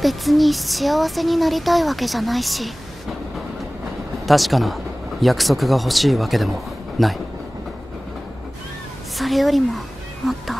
別に幸せになりたいわけじゃないし。確かな約束が欲しいわけでもない。それよりももっと。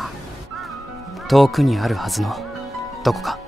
遠くにあるはずの。どこか。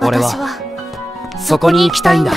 俺私ははそこに行きたいんだ。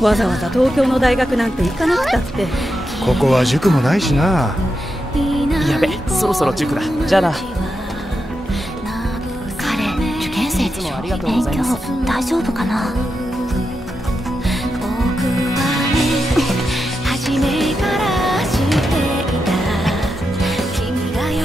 わざわざ東京の大学なんて行かなくたって。ここは塾もないしな。やべそろそろ塾だ。じゃあなつもありがとうご勉強ざいます。大丈夫かな？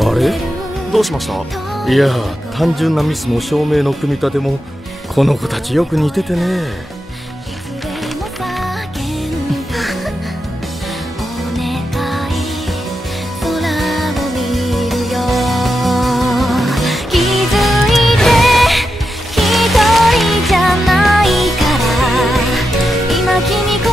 あれ？どうしました？いや単純なミスも照明の組み立てもこの子たちよく似ててね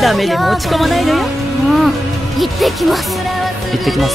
ダメでも落ち込まないでよ。うん。行ってきます。行ってきます。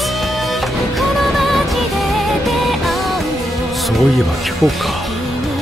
そういえば今日か。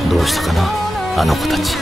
どうしたかな？あの子たち